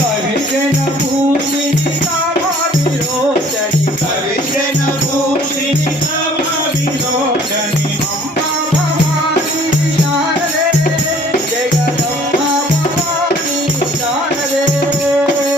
కవి జన భూమి కవి జన భూమి